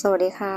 สวัสดีค่ะ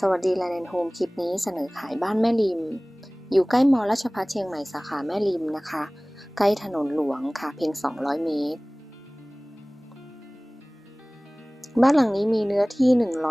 สวัสดีแลนด์โฮมคลิปนี้เสนอขายบ้านแม่ริม อยู่ใกล้มอราชพัฒเชียงใหม่สาขาแม่ริมนะคะ ใกล้ถนนหลวงค่ะเพียง 200 เมตร บ้านหลังนี้มีเนื้อที่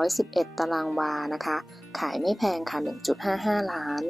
111 ตารางวานะคะ ขายไม่แพงค่ะ 1.55 ล้าน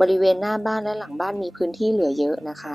บริเวณหน้าบ้านและหลังบ้านมีพื้นที่เหลือเยอะนะคะ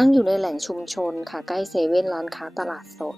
ตั้งอยู่ในแหล่งชุมชนค่ะใกล้เซเว่นร้านค้าตลาดสด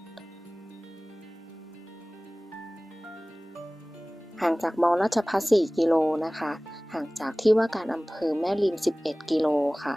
ห่างจากมอราชพัฒน์4กิโลนะคะ ห่างจากที่ว่าการอำเภอแม่ริม 11 กิโลค่ะ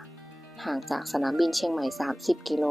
ห่างจากสนามบินเชียงใหม่ 30 กิโล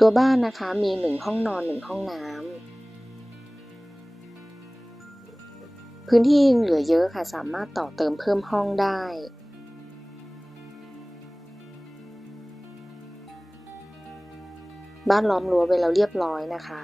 ตัวบ้านนะคะมี 1 ห้องนอน 1 ห้องน้ำพื้นที่เหลือเยอะค่ะ สามารถต่อเติมเพิ่มห้องได้ บ้านล้อมรั้วไว้แล้วเรียบร้อยนะคะ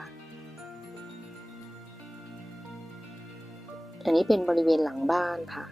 อันนี้เป็นบริเวณหลังบ้านค่ะ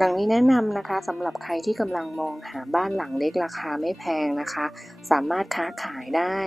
หลังนี้แนะนำนะคะสำหรับใครที่กำลังมองหาบ้านหลังเล็กราคาไม่แพงนะคะ สามารถค้าขายได้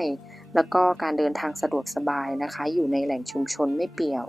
แล้วก็การเดินทางสะดวกสบายนะคะ อยู่ในแหล่งชุมชนไม่เปี่ยว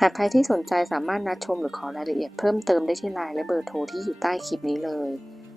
หากใครที่สนใจสามารถนัดชมหรือขอรายละเอียดเพิ่มเติมได้ที่ไลน์และเบอร์โทรที่อยู่ใต้คลิปนี้เลย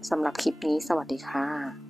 สำหรับคลิปนี้สวัสดีค่ะ